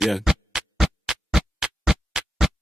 Yeah.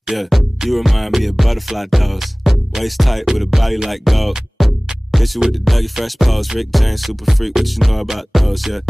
Yeah, you remind me of butterfly dolls. Waist tight with a body like gold. Hit you with the Dougie Fresh pose. Rick James, super freak. What you know about those? Yeah.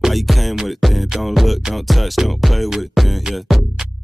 Why you came with it then? Don't look, don't touch, don't play with it then. Yeah.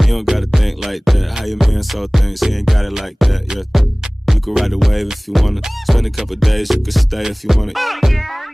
You don't gotta think like that. How your man saw things, he ain't got it like that. Yeah. You can ride the wave if you wanna. Spend a couple days, you can stay if you wanna.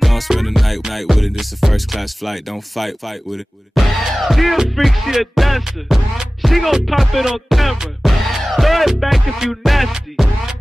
Don't spend a night night with it. This a first class flight. Don't fight, fight with it. She a freak, she a dancer. She gon' pop it on camera. Throw it back if you nasty.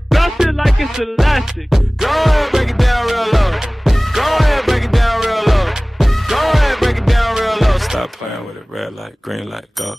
Bounce it like it's elastic. Go ahead, break it down real low. Go ahead, break it down real low. Go ahead, break it down real low. Stop playing with it. Red light, green light, go.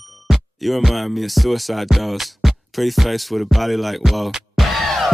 You remind me of suicide dolls. Pretty face with a body like whoa.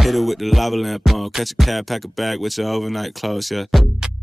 Hit it with the lava lamp on. Catch a cab, pack a bag with your overnight clothes, yeah.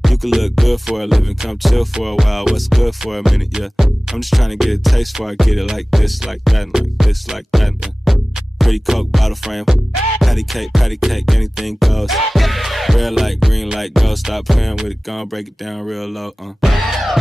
You can look good for a living, come chill for a while. What's good for a minute, yeah. I'm just trying to get a taste for I get it like this, like that, and like this, like that. Yeah. Pretty coke bottle frame, patty cake, patty cake, anything goes. Red light, green light, go. Stop playing with it, gon' break it down real low. Uh.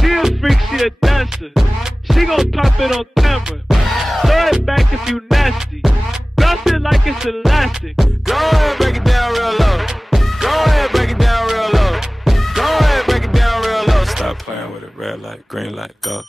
She a freak, she a dancer. She gon' pop it on camera. Throw it back if you nasty. Bounce it like it's elastic. Go ahead, break it down real low. Red light, green light, go.